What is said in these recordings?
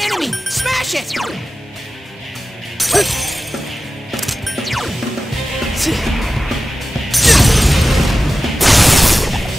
Enemy! Smash it!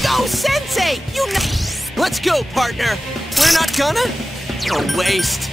Go, Sensei! You. Let's go, partner! We're not gonna? A waste.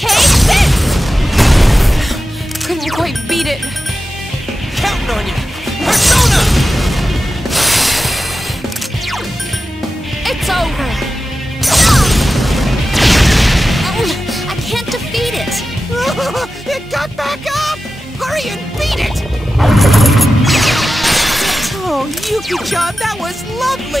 Yuki-chan, that was lovely!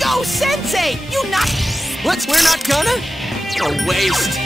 Go, Sensei! You not... Let's. We're not gonna? A waste.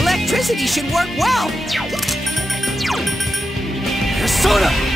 Electricity should work well! Persona!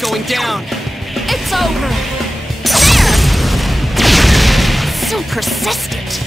Not going down! It's over. There! So persistent.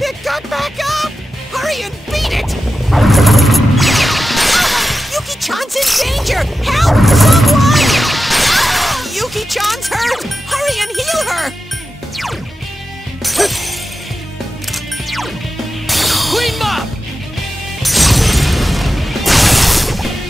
it got back up! Hurry and beat it! Yuki-chan's in danger! Help! Someone! Yuki-chan's hurt! Hurry and heal her! Queen Mop!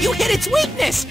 You hit its weakness!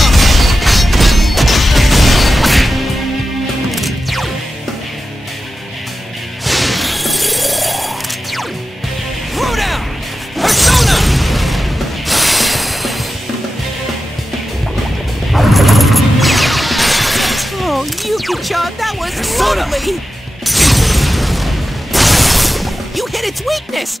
Its weakness!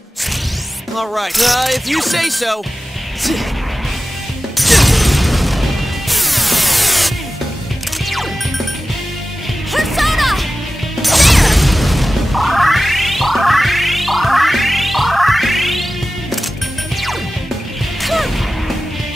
Alright, uh, if you say so. Persona!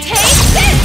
Take this!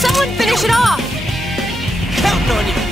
Someone finish it off! Counting on you!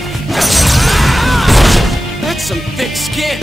Some thick skin!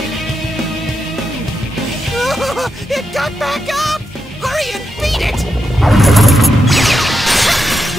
it got back up! Hurry and beat it!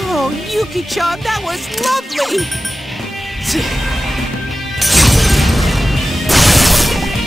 Oh, Yuki-chan, that was lovely!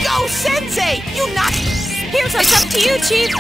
Go, Sensei! You not... Here's it's up to you, Chief.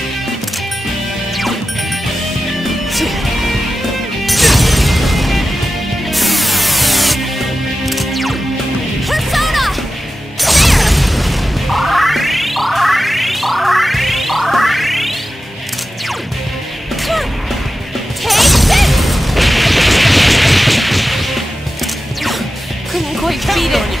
Couldn't quite beat Counting on it. you!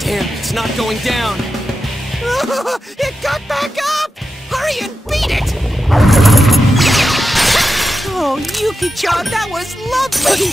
Damn, it's not going down! it got back up! Hurry and beat it! Oh, Yuki-chan, that was lovely!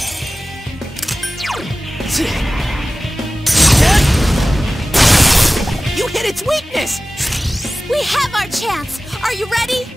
You hit its weakness! We have our chance. Are you ready?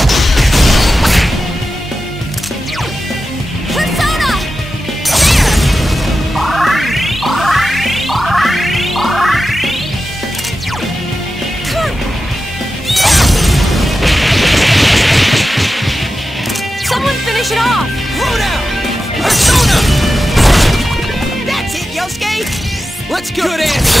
Let's go. Good answer.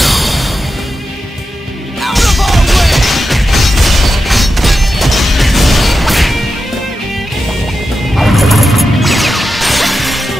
Out of our way.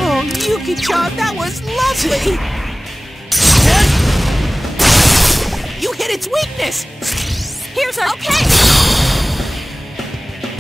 Oh, Yuki-chan, that was lovely! You hit its weakness! Here's our... Okay!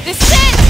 This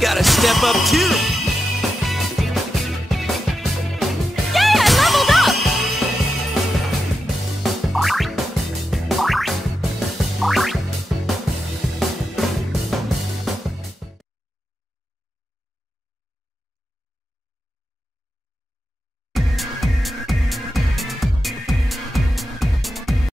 gotta step up too.